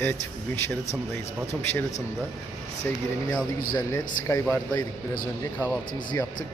Evet, bugün Sheraton'dayız. Batum Sheraton'da. Sevgili Mine Güzel'le Sky Bar'daydık biraz önce. Kahvaltımızı yaptık.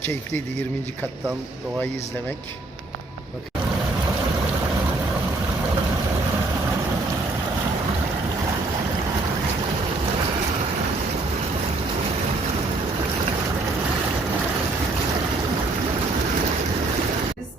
Keyifliydi 20. kattan doğayı izlemek.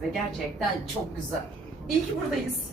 Ve gerçekten çok güzel. İyi ki buradayız.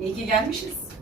İyi ki gelmişiz.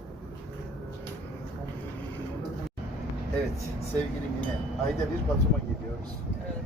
Evet, sevgili Mine, ayda bir Batum'a geliyoruz. Evet.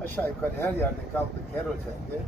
Aşağı yukarı her yerde kaldık, her otelde.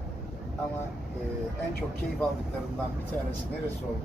Ama e, en çok keyif aldıklarından bir tanesi neresi oldu?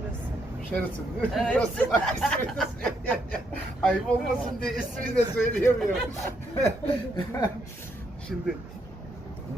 Burası. Sheraton değil mi? Evet. Burası ismini de söyleyemiyorum. Ayıp olmasın diye ismini de söyleyemiyorum. Şimdi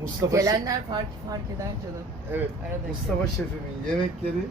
Mustafa Gelenler fark fark eder canım. Evet. Aradaki. Mustafa şefimin yemekleri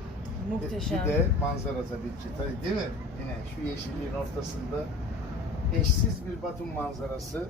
Muhteşem. bir de manzara tabii ki. Tabii değil mi? Yine şu yeşilliğin ortasında eşsiz bir Batum manzarası.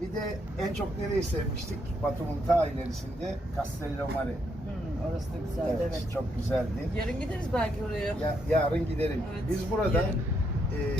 Bir de en çok nereyi sevmiştik? Batum'un ta ilerisinde Castellomare. Hmm, orası da güzeldi Evet, evet. çok güzeldi. Yarın gideriz belki oraya. Ya, yarın gidelim. Evet, Biz burada yarın. e,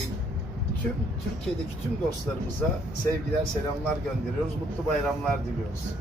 tüm Türkiye'deki tüm dostlarımıza sevgiler, selamlar gönderiyoruz. Mutlu bayramlar diliyoruz.